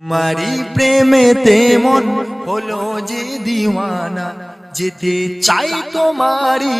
মারি প্রেমেতে মন হলো যে দিওয়ানা যেতে চাই তোমারি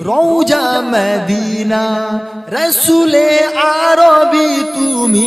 রৌজা মদিনা। রসুলে আরবি তুমি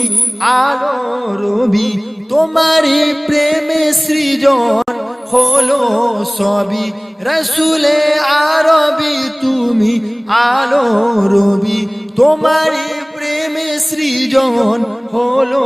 আলো রবি তোমারি প্রেমে সৃজন হলো সবই। রসুলে আরবি তুমি আলো রবি তোমারি সৃজন হলো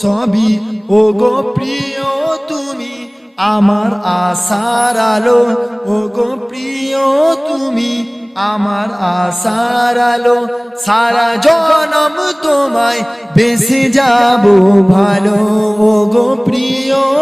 সবই। ও গো প্রিয়, তুমি আমার আশার আলো। ও গো প্রিয়, তুমি আমার আশার আলো। সারা জনম তোমায় বেশি যাব ভালো। ও গো প্রিয়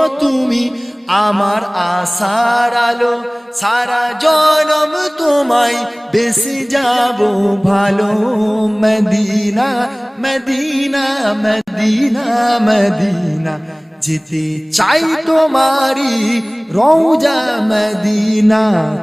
আমার আশার আলো, সারা জনম তোমায় বেশি যাব ভালো। মদিনা মদিনা মদিনা মদিনা, যেতে চাই তোমারি রৌজা মদিনা।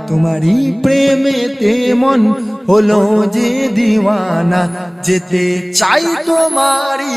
তোমারি প্রেমেতে মন হলো যে দিওয়ানা, যেতে চাই তোমারি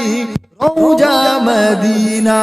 রৌজা মদিনা।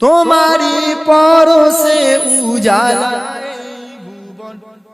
তোমারি পরশে উজালা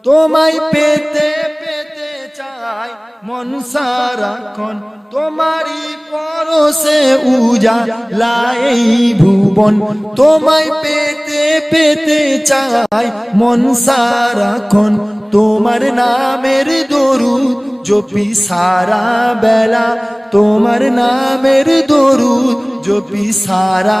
তোমায় পেতে পেতে চাই মন সারাক্ষণ তোমারি পরশে উজালা এই ভুবন। তোমায় পেতে পেতে চাই মন সারাক্ষণ তোমার নামের দরুদ, জপি সারা বেলা। তোমার নামের দরুদ, জপি সারা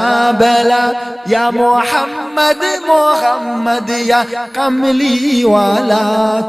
বেলা। ইয়া মোহাম্মদ মোহাম্মদ, ইয়া কামলিওয়ালা।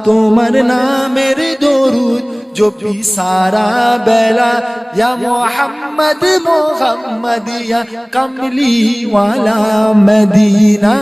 তোমার নামের দরুদ জপি সারা বেলা ইয়া মোহাম্মদ মোহাম্মদ ইয়া কামলিওয়ালা মদিনা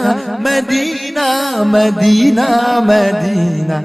মদিনা মদিনা মদিনা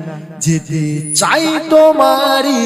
যেতে চাই তোমারি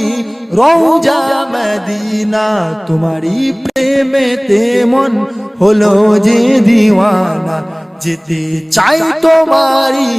রৌজা মদিনা তোমারি প্রেমেতে মন হলো যে দিওয়ানা যেতে চাই তোমারি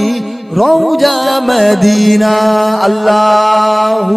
রৌজা মদিনা। আল্লাহ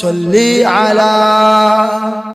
সাল্লি আলা